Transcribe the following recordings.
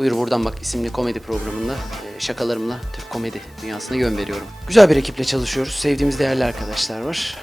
Buyur Buradan Bak isimli komedi programında e, şakalarımla Türk komedi dünyasına yön veriyorum. Güzel bir ekiple çalışıyoruz. Sevdiğimiz değerli arkadaşlar var.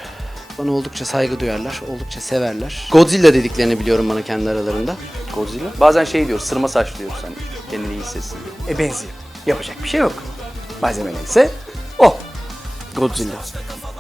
Bana oldukça saygı duyarlar, oldukça severler. Godzilla dediklerini biliyorum bana kendi aralarında. Godzilla. Bazen şey diyoruz, sırma saç diyoruz hani kendini iyi hissetsin. E benziyor. Yapacak bir şey yok. Malzeme neyse o. Godzilla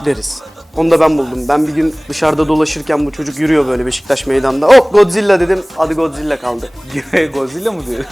deriz. Onu da ben buldum. Ben bir gün dışarıda dolaşırken bu çocuk yürüyor böyle Beşiktaş meydanda. Hop Godzilla dedim. Adı Godzilla kaldı. Godzilla mı diyor?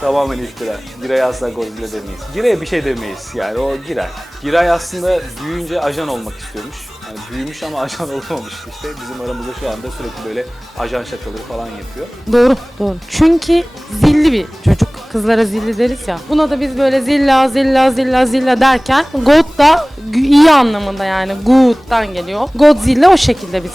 Tamamen iftira. Gireye asla Godzilla demeyiz. Gireye bir şey demeyiz. Yani o Giray. Giray aslında büyüyünce ajan olmak istiyormuş. Yani büyümüş ama ajan olamamış işte. Bizim aramızda şu anda sürekli böyle ajan şakaları falan yapıyor. Doğru, doğru. Çünkü zilli bir çocuk. Kızlara zilli deriz ya. Buna da biz böyle zilla, zilla, zilla, zilla derken God da iyi anlamında yani good'dan geliyor. Godzilla o şekilde biz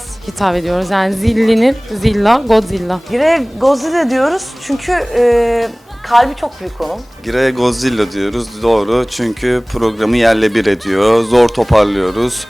hitap ediyoruz. Yani zillinin zilla, Godzilla. Gire Godzilla diyoruz çünkü e, kalbi çok büyük onun. Gireye Godzilla diyoruz doğru çünkü programı yerle bir ediyor. Zor toparlıyoruz.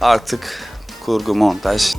Artık kurgu montaj